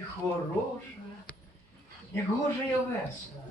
хороша, як гожая весна,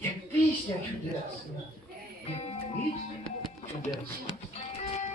як пісня чудесна, як пісня чудесна,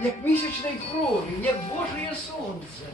як місячний промінь, як Божє сонце.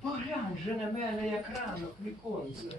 Поглянь же на мене, як ранок віконце.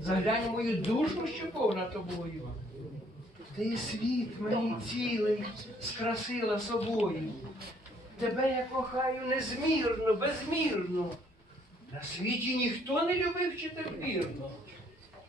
Заглянь мою душу, що повна тобою. Ти світ мені цілий скрасила собою. Тебе я кохаю незмірно, безмірно. На світі ніхто не любив чи так вірно.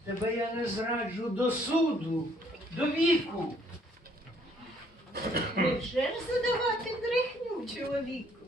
Тебе я не зраджу до суду, до віку. Невже ж задавати брехню чоловіку?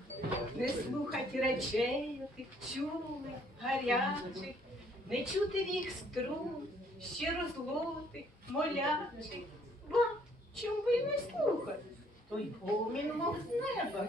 Не слухать речей, отих чулих, гарячих, не чути в їх струн, щиро злотих, молячих. Той гомін мов з неба,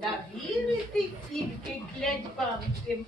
та вірити тільки клятьбам тим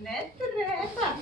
не треба.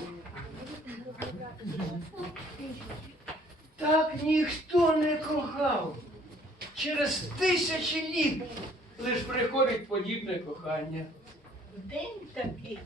Так ніхто не кохав. Через тисячі літ лиш приходить подібне кохання. В день такий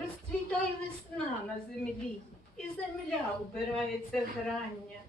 розцвітає весна на землі, і земля убирається зрання.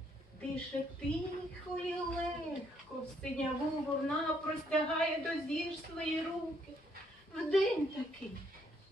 Дише тихо і легко, в синяву вона простягає до зір свої руки. В день такий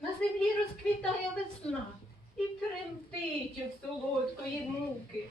на землі розквітає весна і тремтить від солодкої муки.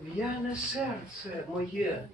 В'яне серце моє.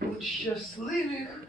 Від щасливих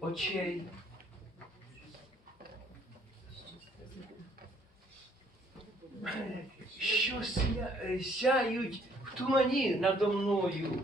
очей. Що ся- е, сяють в тумані надо мною.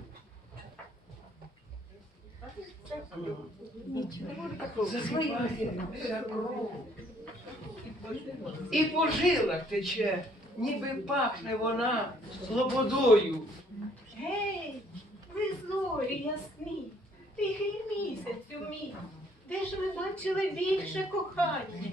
Закипає вся кров. І по жилах тече, ніби пахне вона лободою. Гей, ви зорі ясні, тихий місяць мій, де ж ви бачили більше кохання?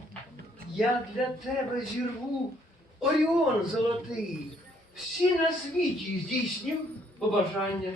Я для тебе зірву Оріон золотий, всі на світі здійснім побажання.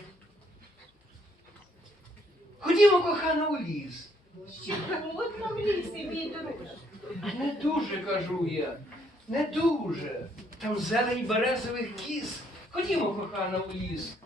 Ходімо, кохана, у ліс. Ще холодно в лісі, мій друже. Не дуже кажу я, не дуже. Там зелень березових кіз. Ходімо, кохана, у ліс.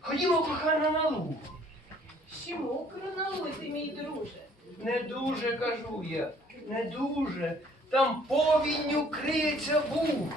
Ходімо, кохана, на луг. Ще мокро на лузі, мій друже. Не дуже кажу я, не дуже. Там повінню криється бух.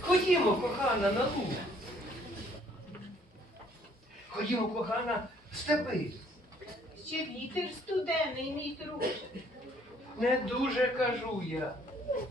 Ходімо, кохана, на луг. Ходімо, кохана, в степи. Ще вітер студений, мій друже. Не дуже кажу я,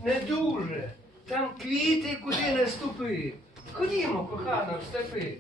не дуже. Там квіти куди не ступи. Ходімо, кохана, в степи.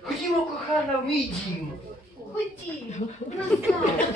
Ходімо, кохана, в мій дім. Ходімо, назад.